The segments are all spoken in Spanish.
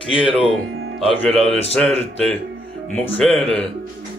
Quiero agradecerte, mujer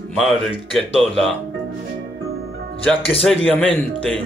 marquetona, ya que seriamente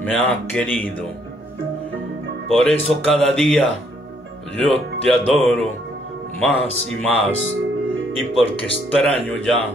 me ha querido. Por eso cada día yo te adoro más y más, y porque extraño ya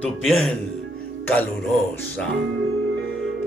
tu piel calurosa,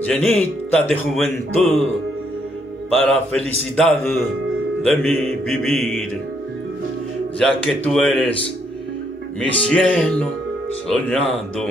llenita de juventud, para felicidad de mi vivir, ya que tú eres mi cielo soñado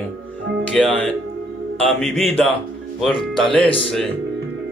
que a, mi vida fortalece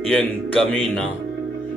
y encamina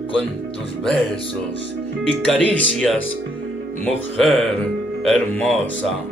con tus besos y caricias, mujer hermosa.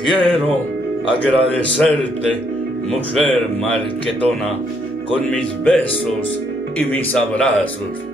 Quiero agradecerte, mujer marquetona, con mis besos y mis abrazos.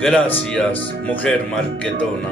Gracias, mujer marquetona.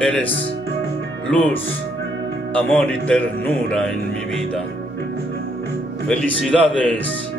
Eres luz, amor y ternura en mi vida. Felicidades,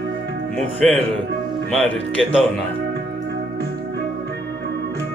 mujer marquetona.